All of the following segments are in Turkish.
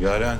Yaren.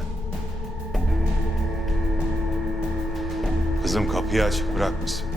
Kızım kapıyı açık bırakmışsın.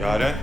Yaren.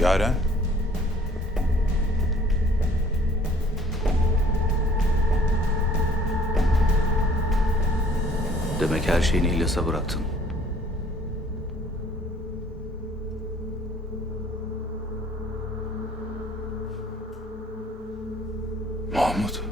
Yaren. Şeyini İlyas'a bıraktın. Mahmut.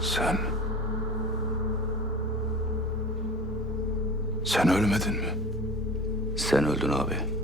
Sen... Sen ölmedin mi? Sen öldün abi.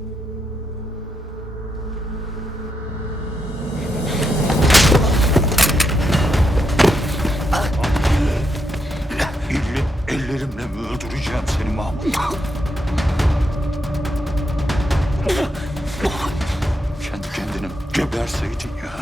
Öldüreceğim seni Mahmut? Kendi kendine geberseydin ya.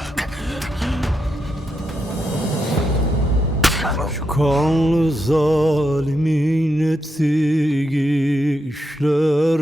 Şu kanlı zalimin ettiği işler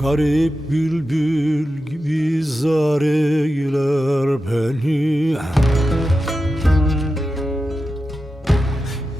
Garip bülbül gibi zar eyler beni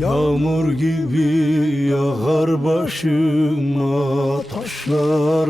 Yağmur gibi yağar başıma taşlar.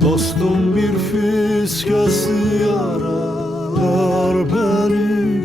Dostum bir fiskası beni, beni,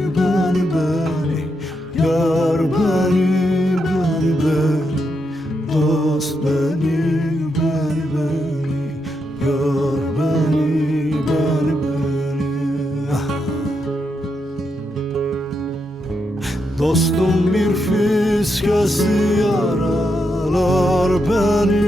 Dostum bir fiskası yaralar beni,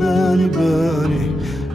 beni, beni.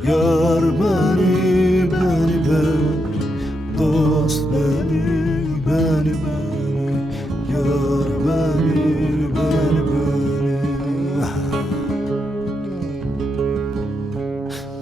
Yar beni, beni, beni. Dost beni, beni, beni. Yar beni, beni, beni.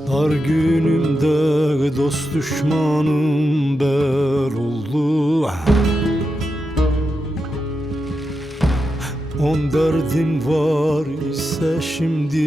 Dar günümde dost düşmanım ber oldu On derdim var ise şimdi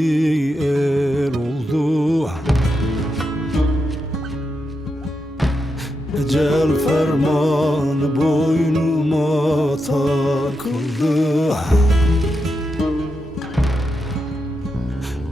el oldu. Ecel fermanı boynuma takıldı.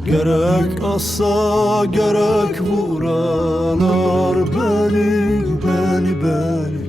Gerek asa gerek vuralar beni, beni, beni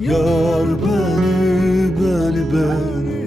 Yar beni, beni, beni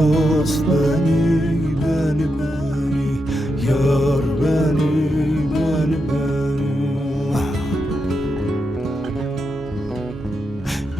Dost beni, beni, beni Yar beni, beni, beni.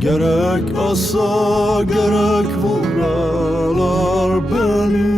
Gerek asa gerek vuralar beni,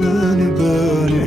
beni, beni.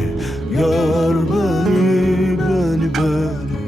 Yar beni, beni, beni.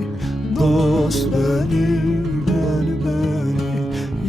Dost beni, beni, beni.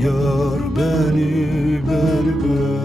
Yar beni, beni, beni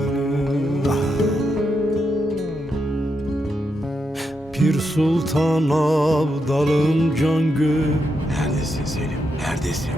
Sultan Abdalım can gö Neredesin Selim? Neredesin?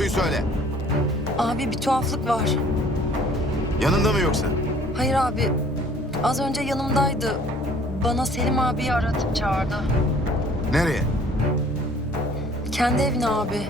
Doğruyu söyle. Abi bir tuhaflık var. Yanında mı yoksa? Hayır abi. Az önce yanımdaydı. Bana Selim abiyi aratıp çağırdı. Nereye? Kendi evine abi.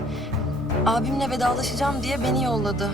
Abimle vedalaşacağım diye beni yolladı.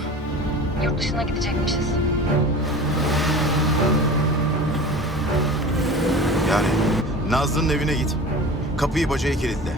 Yurt dışına gidecekmişiz. Yani Nazlı'nın evine git. Kapıyı bacayı kilitle.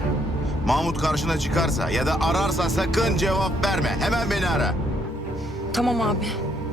Mahmut karşına çıkarsa ya da ararsa sakın cevap verme. Hemen beni ara. Tamam abi.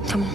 Tamam.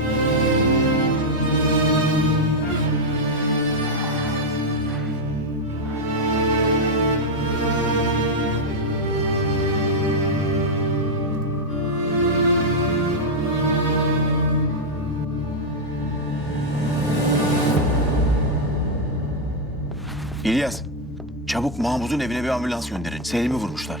Çabuk Mahmut'un evine bir ambulans gönderin. Selim'i vurmuşlar.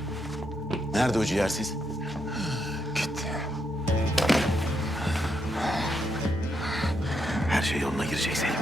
Nerede o ciğersiz? Gitti. Her şey yoluna girecek Selim.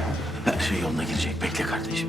Her şey yoluna girecek. Bekle kardeşim.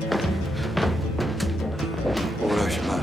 Uğraşma.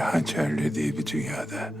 Hançerlediği bir dünyada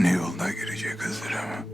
ne yoluna girecek Hızır ama.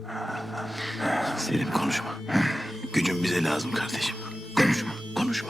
Selim konuşma. Gücün bize lazım kardeşim. Konuşma, konuşma.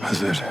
Hızır.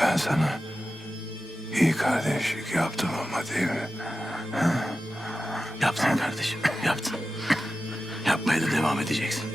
Ben sana iyi kardeşlik yaptım ama değil mi? Yaptın kardeşim, yaptın. Yapmaya da devam edeceksin.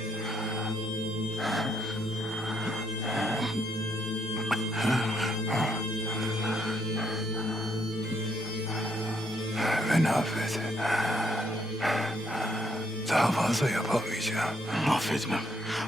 Daha fazla yapamayacağım. Affetmem.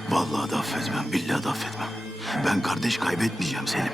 Vallahi da affetmem, billahi de affetmem. Ben kardeş kaybetmeyeceğim Selim.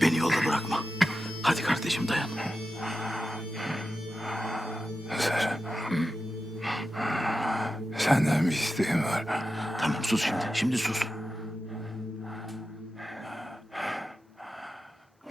Beni yolda bırakma. Hadi kardeşim dayan. Hızır. Senden bir isteğim var. Tamam sus şimdi, şimdi sus.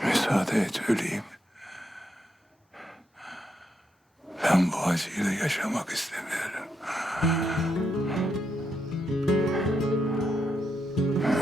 Müsaade et öleyim. Ben bu acıyla yaşamak istemiyorum.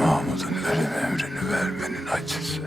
Mahmut'un ölüm emrini vermenin acısı.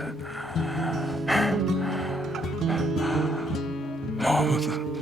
Mahmut'un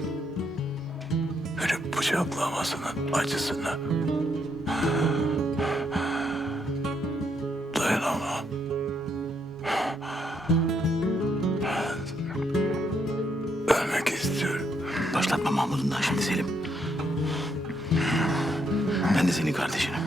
ölüp bıçaklamasının acısına Başlatma Mahmud'undan şimdi Selim. Ben de senin kardeşinim.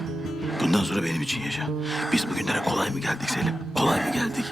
Bundan sonra benim için yaşa. Biz bugünlere kolay mı geldik Selim? Kolay mı geldik?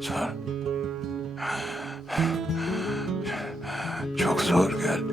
Zor. Çok zor geldi.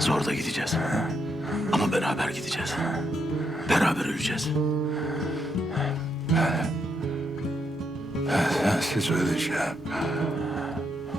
Zor da gideceğiz. Ama beraber gideceğiz. Beraber öleceğiz. Sensiz öleceğim.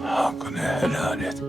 Hakkını helal et.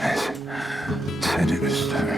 Neyse. Seni üzdüm.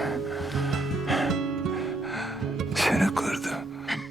Seni kırdım.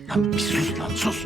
Lan bir sus lan sus.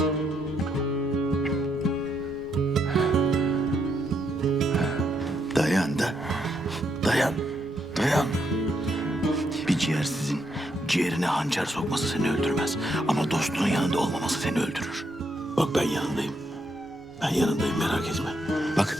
Dayan da. Dayan. Dayan. Bir ciğersizin ciğerine hançer sokması seni öldürmez. Ama dostluğun yanında olmaması seni öldürür. Bak ben yanındayım. Ben yanındayım merak etme. Bak.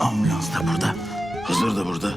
Ambulans da burada. Hızır da burada.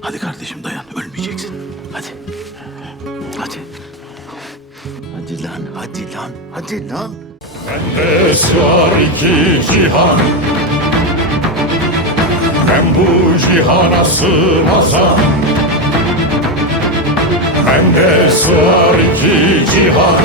Hadi kardeşim dayan ölmeyeceksin. Hadi. Hadi. Hadi lan, hadi lan, hadi lan. Bende sığar iki cihan Ben bu cihana sığmazam Bende sığar iki cihan